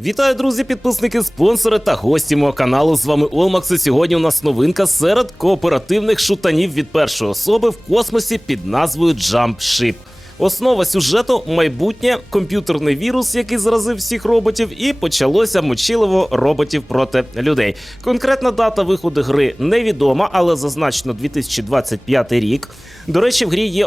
Вітаю, друзі, підписники, спонсори та гості мого каналу. З вами Олмакс. І сьогодні у нас новинка серед кооперативних шутанів від першої особи в космосі під назвою Jump Ship. Основа сюжету майбутнє комп'ютерний вірус, який заразив всіх роботів, і почалося мочиливо роботів проти людей. Конкретна дата виходу гри невідома, але зазначено 2025 рік. До речі, в грі є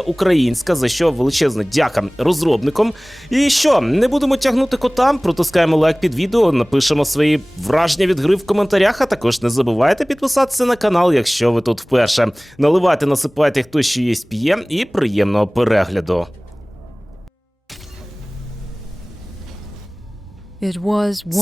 українська, за що величезна дяка розробникам. І що, не будемо тягнути кота, протискаємо лайк під відео, напишемо свої враження від гри в коментарях, а також не забувайте підписатися на канал, якщо ви тут вперше. Наливайте, насипайте, хто що є п'є, і приємного перегляду.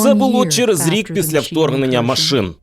Це було через рік після вторгнення машин.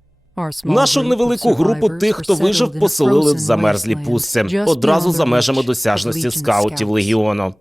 Нашу невелику групу тих, хто вижив, поселили в замерзлій пустці, одразу за межами досяжності скаутів легіону.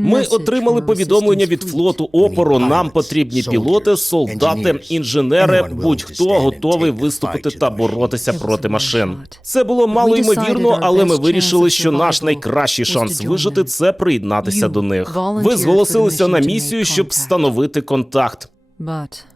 Ми отримали повідомлення від флоту опору. Нам потрібні пілоти, солдати, інженери, будь-хто готовий виступити та боротися проти машин. Це було мало ймовірно, але ми вирішили, що наш найкращий шанс вижити це приєднатися до них. Ви зголосилися на місію, щоб встановити контакт.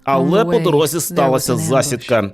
Але по дорозі сталася засідка.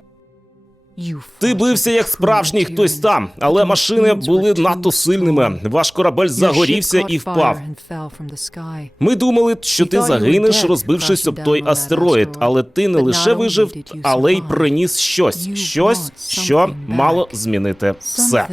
Ти бився як справжній хтось там, але машини були надто сильними. Ваш корабель загорівся і впав. Ми думали, що ти загинеш, розбившись об той астероїд, але ти не лише вижив, але й приніс щось, щось, що мало змінити все.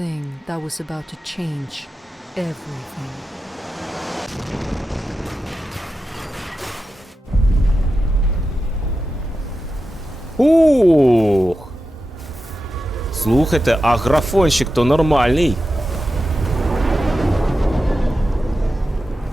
Слухайте, а графончик то нормальний.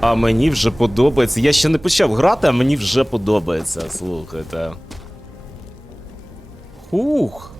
А мені вже подобається. Я ще не почав грати, а мені вже подобається. Слухайте. Ух.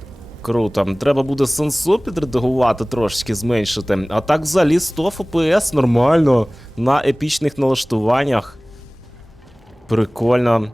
Круто. Треба буде сенсо підредагувати, трошечки зменшити. А так взагалі 100 FPS нормально. На епічних налаштуваннях. Прикольно.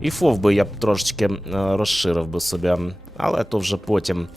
І фов би я б трошечки е, розширив би собі, але то вже потім.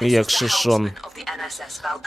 Якщо що.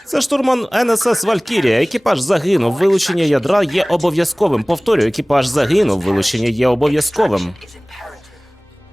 Це штурман НСС Валькірія. Екіпаж загинув. Вилучення ядра є обов'язковим. Повторюю, екіпаж загинув. Вилучення є обов'язковим.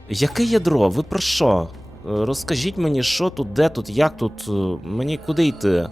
Яке ядро? Ви про що? Розкажіть мені, що тут, де тут, як тут. е, Мені куди йти?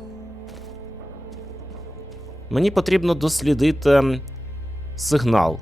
Мені потрібно дослідити м, сигнал.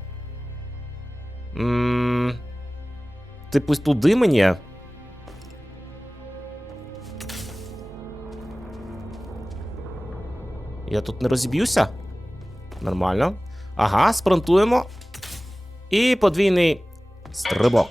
М, Типу туди мені? Я тут не розіб'юся? Нормально. Ага, спронтуємо. І подвійний стрибок.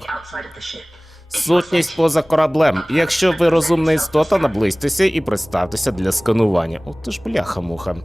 Сутність поза кораблем. Якщо ви розумна істота, наблизьтеся і представтеся для сканування. О, ти ж бляха-муха.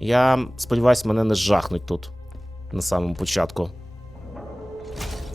Я сподіваюсь, мене не жахнуть тут на самому початку.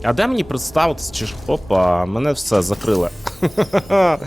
А де мені представитися? Чи ж. Опа, мене все закрили.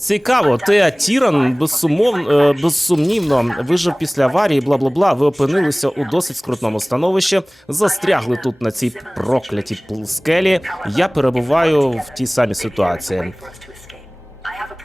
Цікаво, ти Атіран безсумов... е, безсумнівно вижив після аварії, бла бла бла. Ви опинилися у досить скрутному становищі, застрягли тут на цій проклятій скелі. Я перебуваю в тій самій ситуації.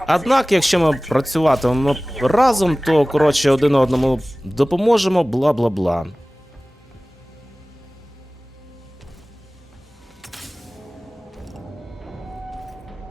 Однак, якщо ми працюватимемо разом, то коротше один одному допоможемо, бла бла бла.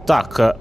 Так, е,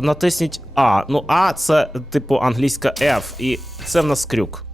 натисніть А. Ну, А це типу англійська F, і це в нас крюк.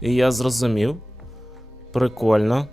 І я зрозумів. Прикольно.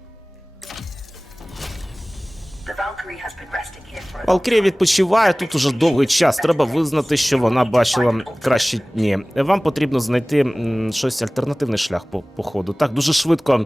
Валкірія відпочиває тут уже довгий час. Треба визнати, що вона бачила кращі дні. Вам потрібно знайти м, щось альтернативний шлях по, по ходу. Так, дуже швидко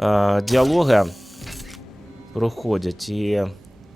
е, діалоги проходять. І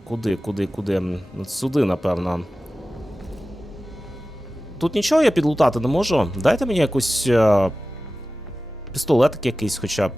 куди, куди, куди? Сюди, напевно. Тут нічого я підлутати не можу. Дайте мені якусь е, пістолетик якийсь хоча б.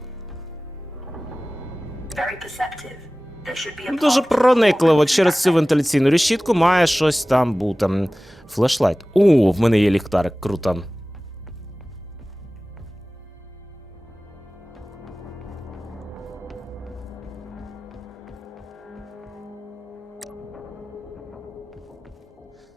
Ну, Дуже проникливо через цю вентиляційну решітку має щось там бути. Флешлайт. О, в мене є ліхтарик, круто.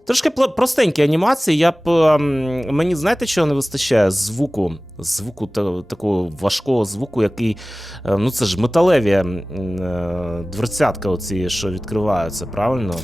Трошки простенькі анімації. Я б. ем, мені знаєте, чого не вистачає? Звуку. Звуку та, такого важкого звуку, який. е, ну це ж металеві е, дверцятка, оці, що відкриваються, правильно?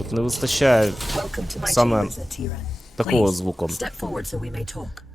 От не вистачає Саме такого звуку. звуку.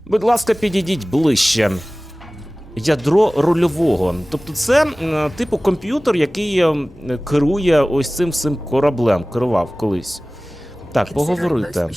Будь ласка, підійдіть ближче. Ядро рульового. Тобто, це типу комп'ютер, який ем, керує ось цим всім кораблем, керував колись. Так, поговорити.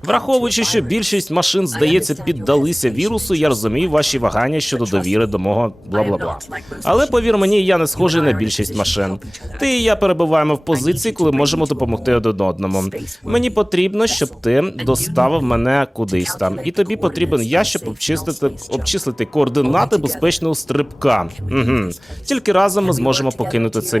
Враховуючи, що більшість машин, здається, піддалися вірусу, я розумію ваші вагання щодо довіри до мого бла-бла-бла. Але повір мені, я не схожий на більшість машин. Ти і я перебуваємо в позиції, коли можемо допомогти один одному. Мені потрібно, щоб ти доставив мене кудись там. І тобі потрібен я, щоб обчистити, обчислити координати безпечного стрибка. Угу. Тільки разом ми зможемо покинути це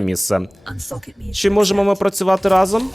місце. Чи можемо ми працювати разом?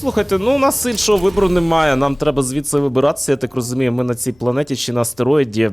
Слухайте, ну у нас іншого вибору немає. Нам треба звідси вибиратися. Я так розумію, ми на цій планеті чи на астероїді,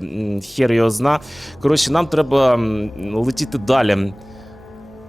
хер його зна. Коротше, нам треба летіти далі.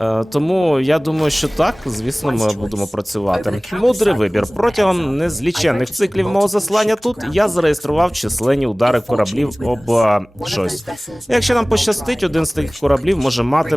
Е, тому я думаю, що так, звісно, ми будемо працювати. Мудрий вибір. Протягом незліченних циклів мого заслання тут я зареєстрував численні удари кораблів об а, щось. Якщо нам пощастить, один з тих кораблів може мати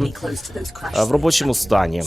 в робочому стані.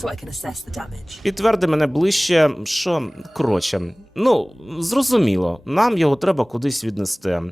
Підтверди мене ближче, що коротше. Ну, зрозуміло, нам його треба кудись віднести.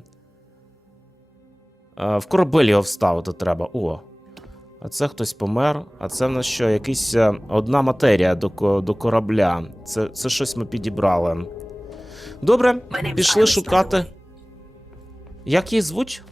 Е, В корабель його вставити треба. О. А це хтось помер. А це в нас що? Якась е, одна матерія до, до корабля. Це, це щось ми підібрали. Добре, пішли шукати. Як її звуть?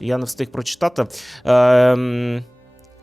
Я не встиг прочитати. Ем...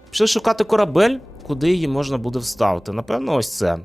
Пішли шукати корабель, куди її можна буде вставити. Напевно, ось це.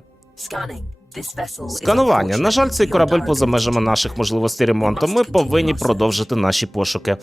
Сканування. На жаль, цей корабель поза межами наших можливостей ремонту. Ми повинні продовжити наші пошуки.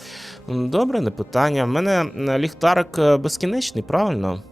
Добре, не питання. В мене ліхтарик е, безкінечний, правильно?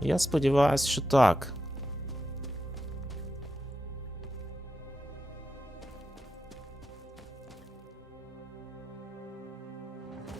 Я сподіваюся, що так.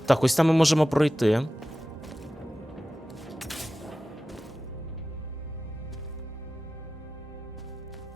Так, ось там ми можемо пройти.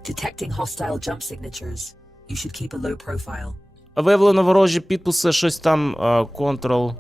Detecting hostile jump signatures. You should keep a low profile. Виявлено ворожі підписи, щось там е, Ctrl.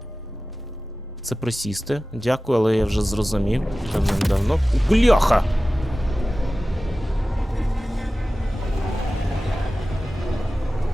Це присісти. Дякую, але я вже зрозумів. Давним-давно. Бляха!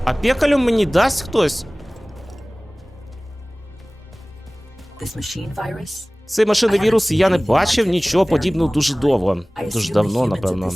А пекалю мені дасть хтось? This machine virus. Цей машинний вірус я не бачив нічого подібного дуже довго. Дуже давно, напевно.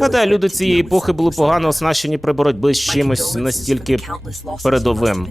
Гадаю, люди цієї епохи були погано оснащені при боротьбі з чимось настільки передовим.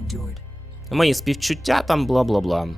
Мої співчуття там бла бла бла.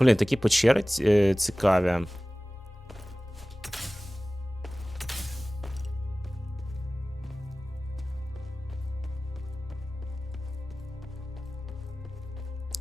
Блін, такі печери е, цікаві.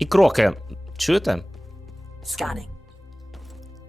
І кроки. Чуєте?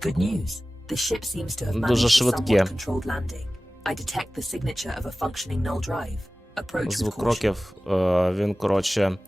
Good news. The ship seems to have Дуже managed a controlled landing. I detect the signature of a functioning null drive. Approach Звук кроків, е, він, коротше.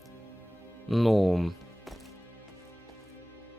Ну.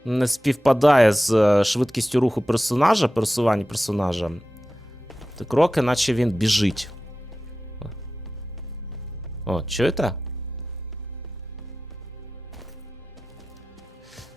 Не співпадає з е, швидкістю руху персонажа, пересування персонажа. Ти кроки, наче він біжить. О, чуєте?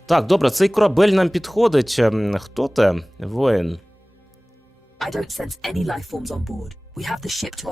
Так, добре, цей корабель нам підходить. Ем, Хто те? Воїн.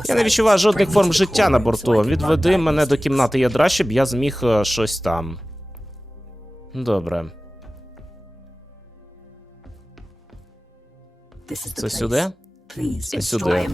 Я не відчуваю жодних форм життя на борту. Відведи мене до кімнати ядра, щоб я зміг е, щось там. Добре. Це сюди? Це сюди.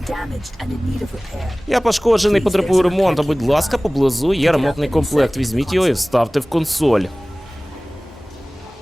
Я пошкоджений, потребую ремонту. Будь ласка, поблизу є ремонтний комплект. Візьміть його і вставте в консоль.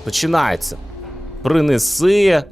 Починається. Принеси.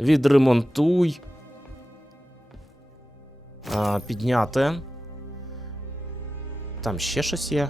Відремонтуй. А, підняти. Там ще щось є.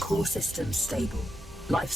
Core system stable.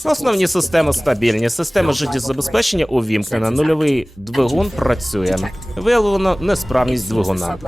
Основні системи стабільні. Система життєзабезпечення увімкнена. Нульовий двигун працює. Виявлено несправність двигуна.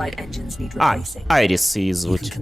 А. Айріс її звуть.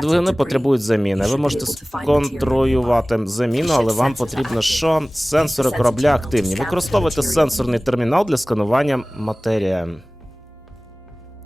Двигуни потребують заміни. Ви можете сконтролювати заміну, але вам потрібно що? Сенсори корабля активні. Використовуйте сенсорний термінал для сканування матерії.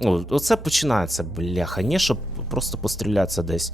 О, оце починається, бляха. Ні, щоб просто пострілятися десь.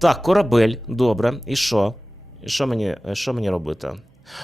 Так, корабель, добре. І що? І що мені, що мені робити?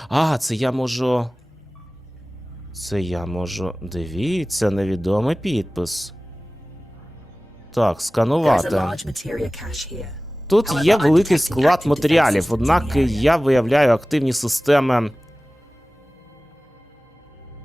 А, це я можу. Це я можу. Дивіться, невідомий підпис. Так, сканувати. Тут є великий склад матеріалів, однак я виявляю активні системи.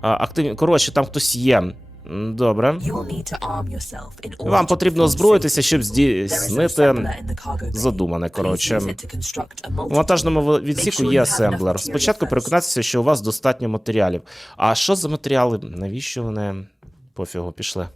А, активні... Коротше, там хтось є. Добре. Вам потрібно perform озброїтися, щоб здійснити задумане. Коротше, у вантажному відсіку є асемблер. Спочатку переконатися, що у вас достатньо матеріалів. А що за матеріали? Навіщо вони? Пофігу, пішли.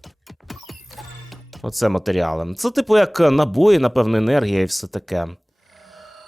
Оце матеріали. Це типу як набої, напевно, енергія і все таке.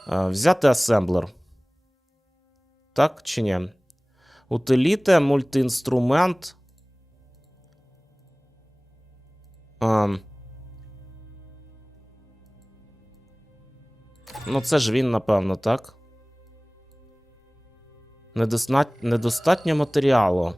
Взяти асемблер. Так чи ні? Утиліте, мультиінструмент. Ем. Ну, це ж він, напевно, так? Недостатньо, недостатньо матеріалу.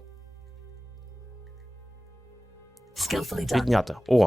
Підняти. О.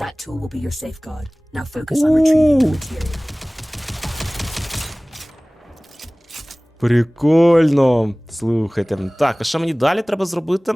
Прикольно. Слухайте. Так, а що мені далі треба зробити?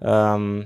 Ем,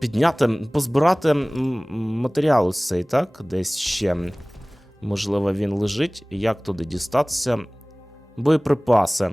підняти, позбирати матеріал цей, так? Десь ще. Можливо, він лежить. Як туди дістатися? Боєприпаси.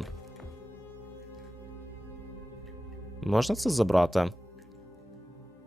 Можна це забрати?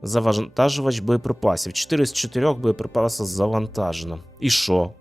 Завантажувач боєприпасів. 4 з 4 боєприпасів завантажено. І що?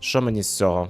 Що мені з цього?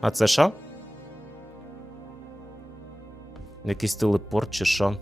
А це що? Якийсь телепорт чи що?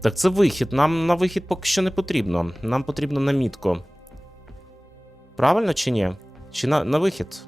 Так це вихід. Нам на вихід поки що не потрібно. Нам потрібно на мітку. Правильно чи ні? Чи на, на вихід?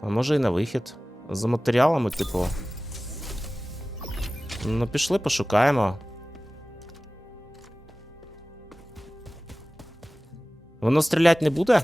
А може і на вихід. За матеріалами, типу. Ну, пішли, пошукаємо. Воно стріляти не буде?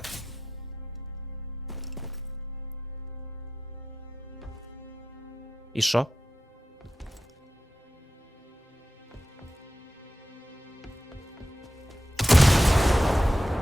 І що?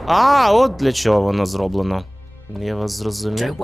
А, от для чого воно зроблено. Я вас зрозумів.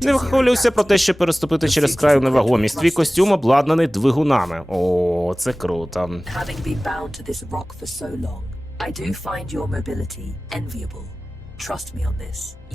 Не хвилюйся про те, що переступити через краю невагомість. Твій костюм обладнаний двигунами. О, це круто.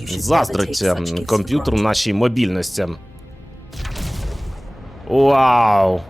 Заздрить ем, granted. нашій мобільності. Вау!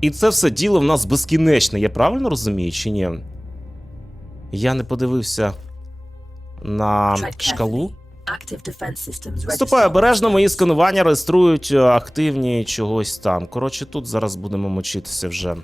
І це все діло в нас безкінечне, я правильно розумію, чи ні? Я не подивився на шкалу. Ступай обережно, мої сканування реєструють е, активні чогось там. Коротше, тут зараз будемо мочитися вже.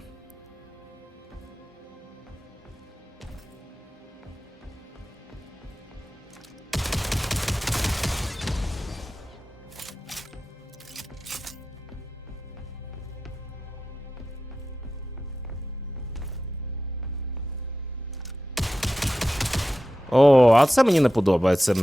О, а це мені не подобається.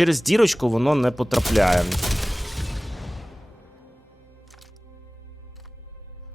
Через дірочку воно не потрапляє.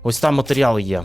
Ось там матеріали є.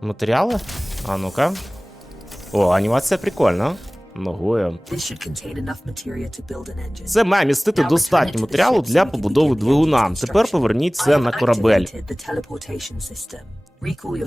Матеріали? А ну-ка. О, анімація прикольна. Ногою. Це має містити достатньо матеріалу для побудови двигуна. Тепер поверніть це на корабель.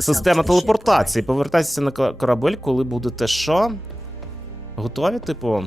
Система телепортації. Повертайтеся на корабель, коли будете що? Готові, типу?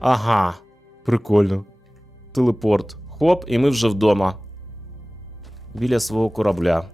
Ага, прикольно. Телепорт. Хоп, і ми вже вдома. Біля свого корабля.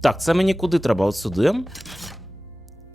Так, це мені куди треба? От сюди?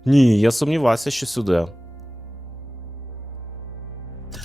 Ні, я сумніваюся, що сюди.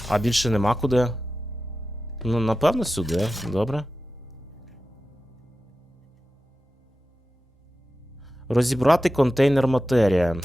А більше нема куди. Ну, напевно, сюди. Добре. It контейнер матерія.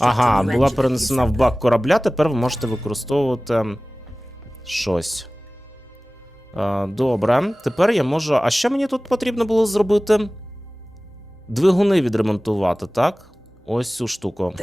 Ага, була перенесена в бак корабля, тепер ви можете використовувати щось. Добре, тепер я можу. А що мені тут потрібно було зробити? Двигуни відремонтувати, так? Ось цю штуку.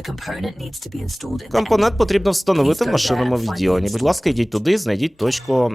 Компонент потрібно встановити в машинному відділенні. Будь ласка, йдіть туди, знайдіть точку.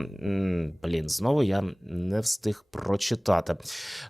Блін, знову я не встиг прочитати.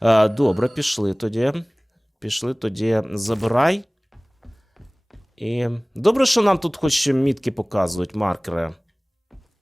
Е, Добре, пішли тоді. Пішли тоді, забирай. І. Добре, що нам тут хоч мітки показують, маркери.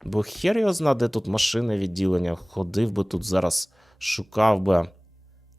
Бо хер його зна, де тут машини відділення. Ходив би тут зараз, шукав би.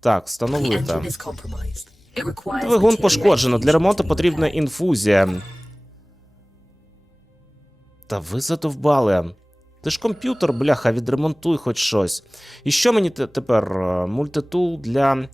Так, встановити. Двигун пошкоджено. Для ремонту потрібна інфузія. Та ви задовбали. Ти ж комп'ютер, бляха, відремонтуй хоч щось. І що мені тепер? Е, Мультитул для.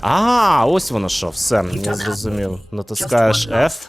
А, ось воно що, все, я зрозумів. Натискаєш F.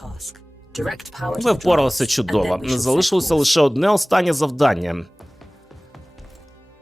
Ви впоралися чудово. Залишилося лише одне останнє завдання.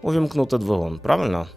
Увімкнути двигун, правильно?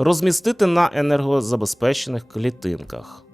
Розмістити на енергозабезпечених клітинках.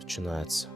Починається.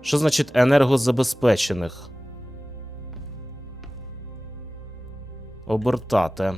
Що значить енергозабезпечених? Обертати.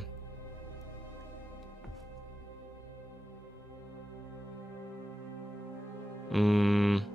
М.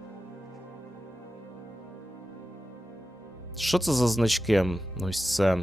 Що це за значки? Ось це.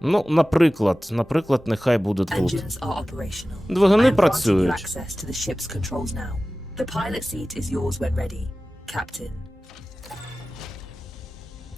Ну, наприклад, наприклад, нехай буде тут. Двигуни працюють.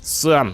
Це.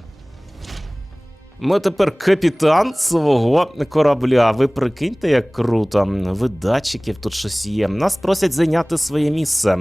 Ми тепер капітан свого корабля. Ви прикиньте, як круто. Ви датчиків тут щось є. Нас просять зайняти своє місце.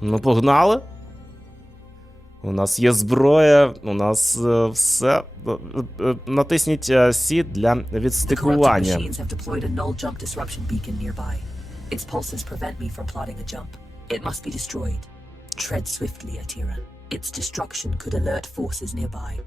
Ну, погнали. У нас є зброя, у нас е, все. Е, е, Натисніть е, Сі для відстикування. Its pulses prevent me from plotting a jump. It must be destroyed. Tread swiftly, Atira. Its destruction could alert forces nearby.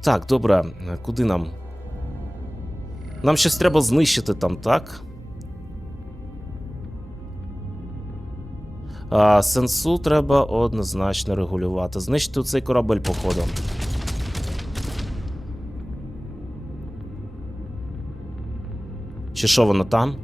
Так, добре, е, куди нам? Нам щось треба знищити там, так? Сенсу треба однозначно регулювати. Знищити цей корабель, походу. Чи що воно там?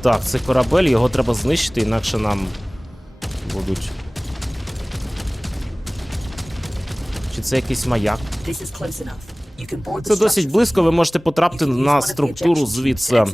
Так, це корабель, його треба знищити, інакше нам будуть. Чи це якийсь маяк? This is close enough. Це досить близько, ви можете потрапити на структуру звідси.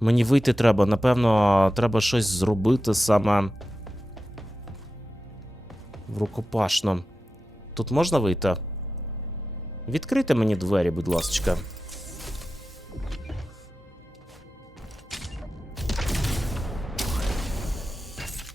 Мені вийти треба. Напевно, треба щось зробити саме. В рукопашно. Тут можна вийти? Відкрийте мені двері, будь ласка.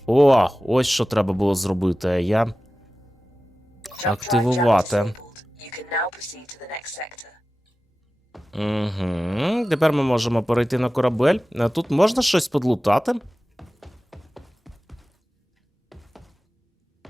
О, ось що треба було зробити. Я. sector. Угу. Тепер ми можемо перейти на корабель. Тут можна щось подлутати?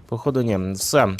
Походу, ні. Все.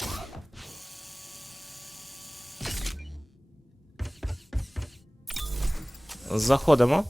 Заходимо.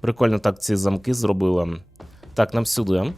Прикольно так ці замки зробили. Так, нам сюди.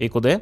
І куди?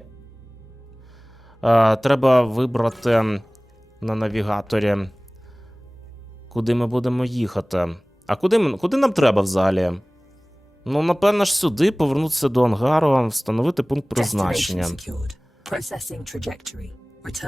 А, треба вибрати на навігаторі, куди ми будемо їхати. А куди, ми- куди нам треба взагалі? Ну, напевно ж сюди, повернутися до ангару, встановити пункт призначення.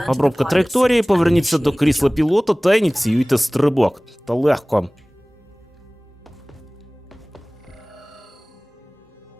Обробка траєкторії, поверніться до крісла пілота та ініціюйте стрибок. Та легко.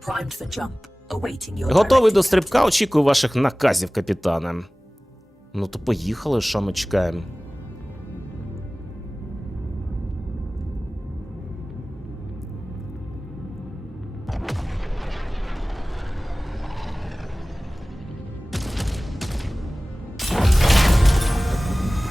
Primed for jump. Готовий до стрибка, очікую ваших наказів, капітане. Ну то поїхали, що ми чекаємо.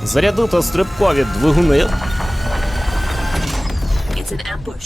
Зарядити стрибкові двигуни.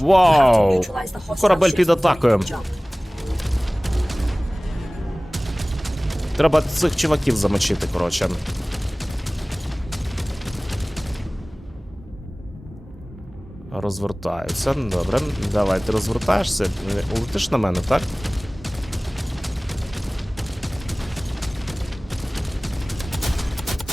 Вау! Корабель під атакою. Треба цих чуваків замочити, коротше. Розвертаються. Добре. Давай, ти розвертаєшся. Улетиш на мене, так?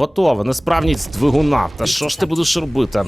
Готово. Несправність двигуна. Та що ж ти будеш робити?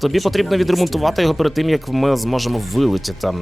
Тобі потрібно відремонтувати його перед тим, як ми зможемо вилетіти.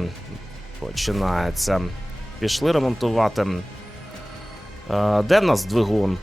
Починається. Пішли ремонтувати. Е, де в нас двигун?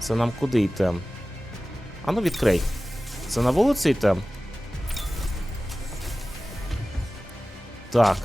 Це нам куди йти? А ну відкрий. Це на вулиці йти? Так.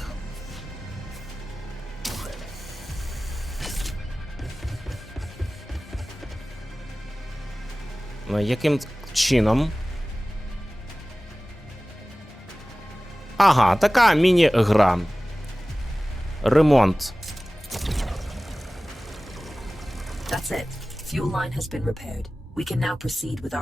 Яким чином? Ага, така міні-гра. Ремонт.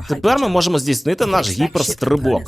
Тепер ми можемо здійснити наш гіперстрибок.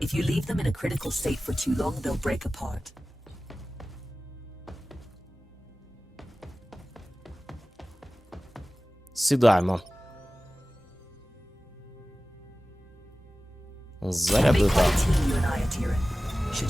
If you leave them in a critical state for too long, they'll break apart.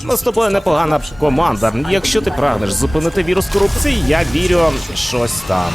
Тобою to stop непогана команда. Якщо ти прагнеш зупинити вірус корупції, я вірю щось там.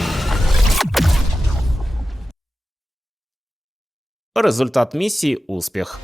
Результат місії успіх.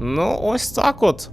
Ну, ось так от.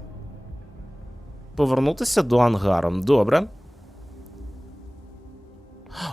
Повернутися до ангару. Добре.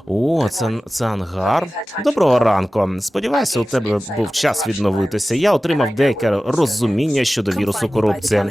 О, це, це ангар. Доброго ранку. Сподіваюся, у тебе був час відновитися. Я отримав деяке розуміння щодо вірусу корупції.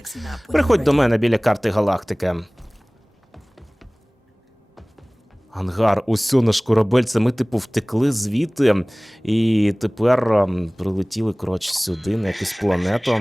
Приходь до мене біля карти галактики. Ангар, усьо наш корабель, це ми, типу, втекли звідти, і тепер ем, прилетіли, коротше, сюди, на якусь планету.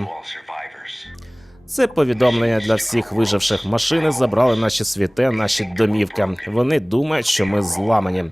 Це повідомлення для всіх виживших. Машини забрали наші світе, наші домівки. Вони думають, що ми зламані.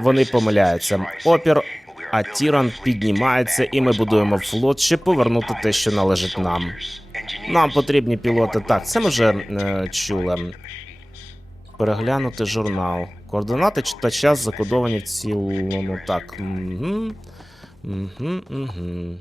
Вони помиляються. Опір Атіран піднімається, і ми будуємо флот, щоб повернути те, що належить нам. Нам потрібні пілоти. Так, це ми вже е, чули. Переглянути журнал. Координати та час закодовані в цілому. Так. Угу. Угу, угу.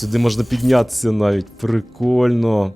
Сюди можна піднятися навіть. Прикольно.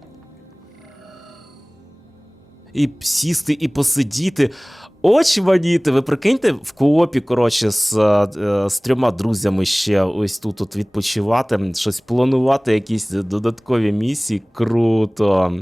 І сісти, і посидіти. Очманіти, ви прикиньте в коопі, коротше, з, е, з трьома друзями ще ось тут от відпочивати, щось планувати, якісь додаткові місії. Круто.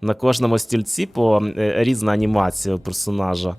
На кожному стільці по е, різна анімація персонажа.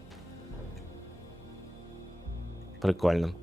Прикольно.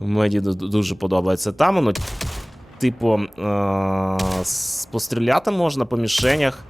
Мені дуже подобається. Там воно, типу, е- постріляти можна по мішенях.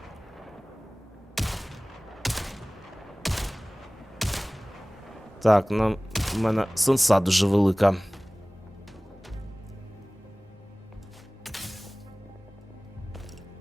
Так, ну, в мене сенса дуже велика.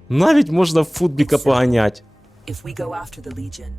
Навіть можна футбіка поганять. If we go after the Legion,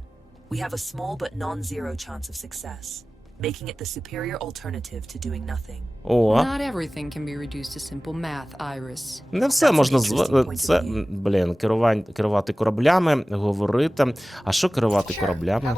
we have a small but non-zero chance of success, making it the superior alternative to doing nothing. О, Not everything can be reduced to simple math, Iris. не все That's можна зв... Це, блін, керувань... керувати кораблями, говорити. А що керувати кораблями?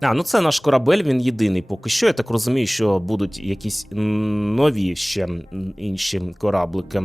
А, ну це наш корабель, він єдиний поки що. Я так розумію, що будуть якісь м, нові ще м, інші кораблики.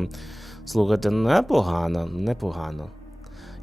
Слухайте, непогано, непогано.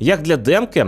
Як для демки.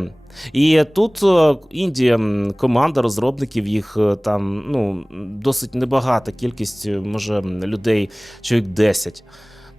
І тут е, Індія, команда розробників, їх е, там ну, досить небагата кількість, е, може, людей, чоловік 10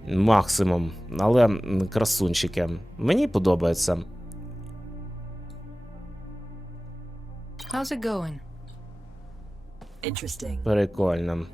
максимум. Але красунчики. Мені подобається. How's it going? Interesting. Прикольно.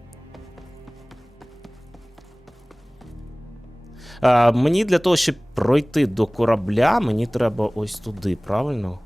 А, мені для того, щоб пройти до корабля, мені треба ось туди, правильно?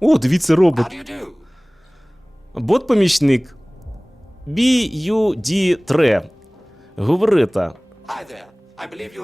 О, дивіться, робот. Бот-помічник. BUD3. Говорита.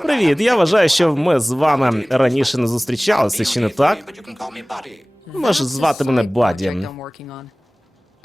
Привіт, я вважаю, що ми з вами раніше не зустрічалися, чи не так? Може, звати мене Баді.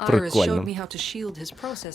Прикольно.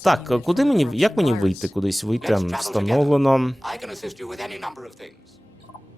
Так, куди мені, як мені вийти кудись? Вийти встановлено. I can assist you with any number of things.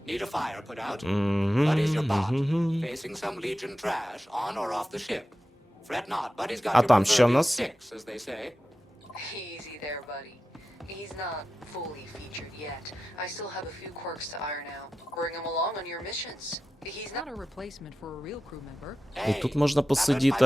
Need a fire put out? Мгм, Buddy's your bot, мгм. facing some Legion trash on or off the ship. Fret not, Buddy's got А your там що в proverbial нас? six, as they say. Easy there, buddy. He's not fully featured yet. I still have a few quirks to iron out. Bring him along on your missions. He's not Not a replacement for a real crew member, І Hey, тут можна that hurts my посидіти.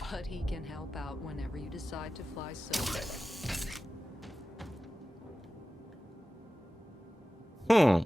But he can help out whenever you decide to fly solo. Хм.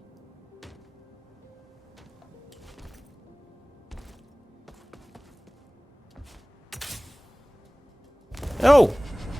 Оу!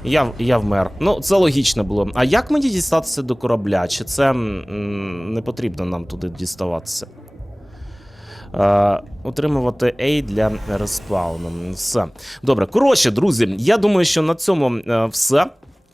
Я, я вмер. Ну, це логічно було. А як мені дістатися до корабля? Чи це м, не потрібно нам туди діставатися? Е, отримувати A для респауну. Все. Добре, коротше, друзі, я думаю, що на цьому е, все.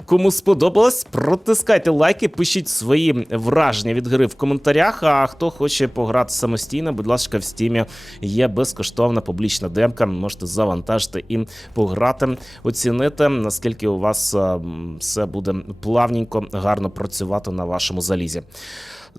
Кому сподобалось, протискайте лайки, пишіть свої враження від гри в коментарях. А хто хоче пограти самостійно, будь ласка, в стімі є безкоштовна публічна демка. Можете завантажити і пограти, оцінити, наскільки у вас е, все буде плавненько, гарно працювати на вашому залізі.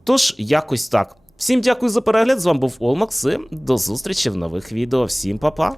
Тож, якось так. Всім дякую за перегляд. З вами був Олмакс. До зустрічі в нових відео. Всім па-па!